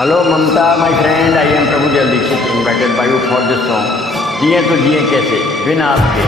Hello Mamata my friend I am Prabhu Jal Dikshit invited by you for this song जिए तो जिए कैसे बिना आपके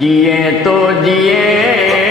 जिए तो जिए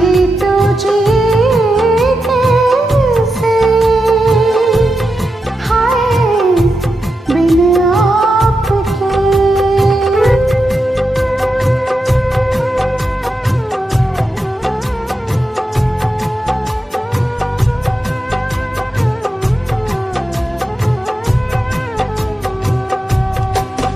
जिए तो जिए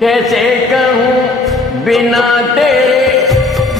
कैसे कहूँ बिना तेरे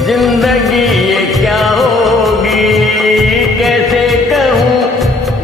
ज़िंदगी ये क्या होगी? कैसे कहूँ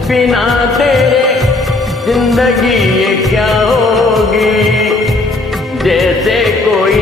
बिना तेरे ज़िंदगी ये क्या होगी? जैसे कोई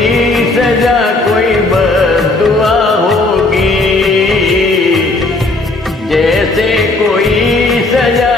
सजा, कोई बदुआ होगी। जैसे कोई सजा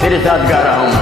तेरे साथ गा रहा हूँ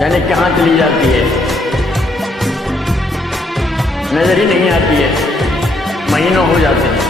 जाने कहाँ चली जाती है। नज़र ही नहीं आती है। महीनों हो जाते हैं।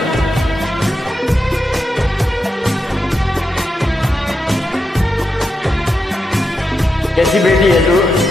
कैसी बेटी है तू?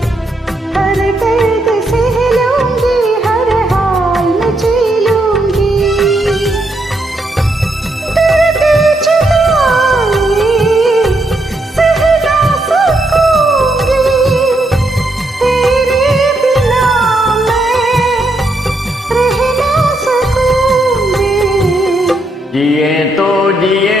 जिए तो जिए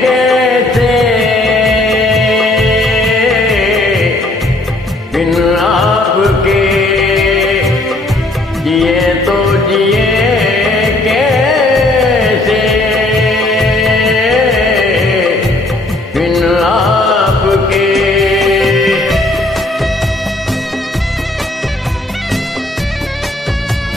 कैसे? बिन आपके। जिए तो जिए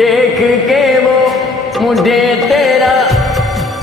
देख के वो मुझे तेरा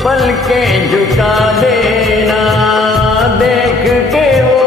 पल के झुका देना। देख के वो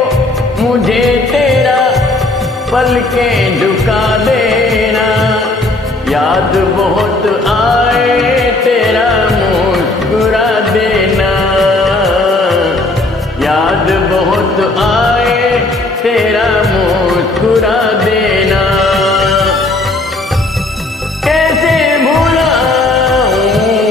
मुझे तेरा पल के झुका देना। याद बहुत आए तेरा मुस्कुरा देना। याद बहुत आए तेरा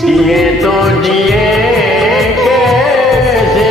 जिए तो जिए कैसे?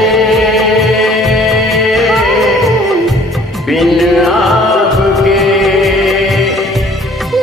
बिन आपके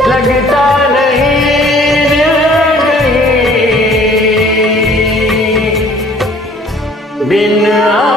लगता नहीं आपके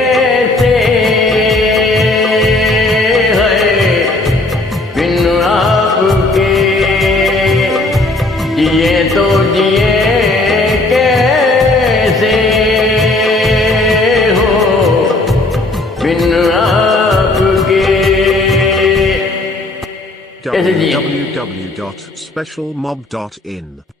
www.specialmob.in